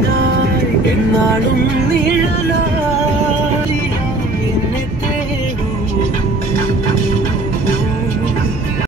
തണലായി എന്നാളും നിഴലായി